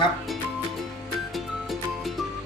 ครับ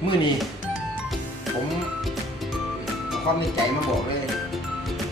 มือนี้ ผมเอาความในใจมาบอกเลย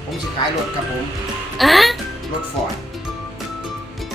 ผมสิขายรถครับผมอะรถฟอร์ด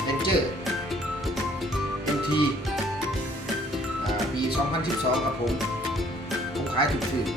เ n นเจอร์ MT อ่าปี 2012 ครับผม ผมขายถูกถือ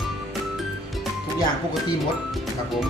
ทุกอย่างปกติหมดครับผม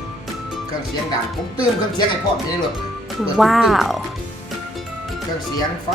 เครื่องเสียงดัง ผมเติมเครื่องเสียงให้พร้อมอยู่ในรถเปิดว้าตึ้งวเครื่องเสียงไฟ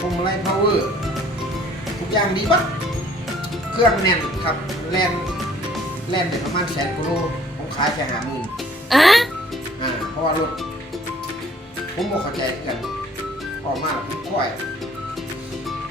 พวงมาลัยพาวเวอร์ทุกอย่างดีปะเครื่องแน่นครับแลนแลนเดี๋ยวประมาณแสนกิโลผมขายแค่หาหมื่นอะอ่าเพราะว่ารถผมบอกเข้าใจกันออกมาผมค่อย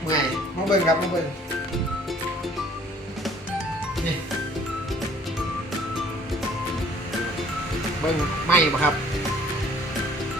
เมื่อยมาเบิ่งครับมาเบิ่งนี่เบิ่งไหมปะครับ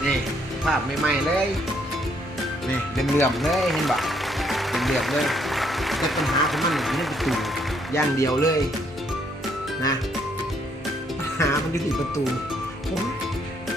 นี่ภาพใหม่ๆเลย นี่เป็นเหลื่อมๆเลยเห็นบ่เป็นเหลื่อมๆเลยแต่ปัญหาของมันอยู่ที่ประตูอย่างเดียวเลยนะปัญหามันอยู่ที่ประตูผม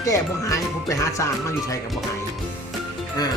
แก้บ่หายผมไปหาสร้างมาอยู่ใช้กับบ่หายอ่า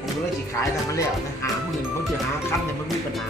ผมก็เลยสิขายทำมาแล้วนะหาหมื่นผมจะหาคันเนี่ยมันมีปัญหา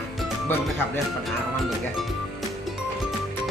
เบิ่งนะครับเด้อปัญหาของมันเหมือนกัน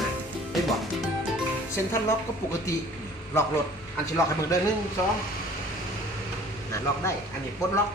ะได้บอกเซ็นทรัลล็อกก็ปกติล็อกรถอันสิล็อกให้เบิ่งเด้อหนึ่งสอง นะล็อกได้ อันนี้ปลดล็อก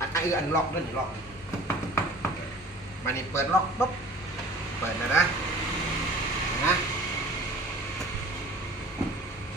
อันอันอื่นอันล็อกด้วยนี่ล็อกมานี่เปิดล็อกปุ๊บเปิดนะนะนะ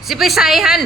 สิไปใส่หัน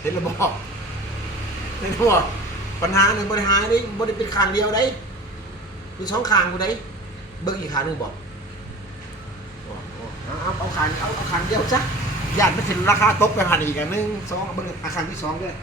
เห็นระบอกเห็นระบอกปัญหาหนึ่งปัญหานี้บริเป็นขางเดียวได้มีสองขางกูได้เบิ้งอีกขางหนึ่งบอกบอกบอกเอาเอาเอาขางเอาเอาขางเดียวซะ ญาติไม่ถึงราคาตกไปพันอีกอันหนึ่งสองเอาเบิ้งอาคารที่สองด้วย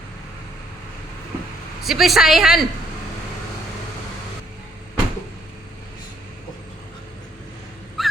สิไปใส่หัน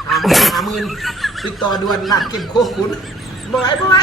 หาหมื่นหาหมื่นติดต่อด่วนร้านเก็บโคกคุณบ่ไหวบ่ไหว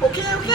โอเค โอเค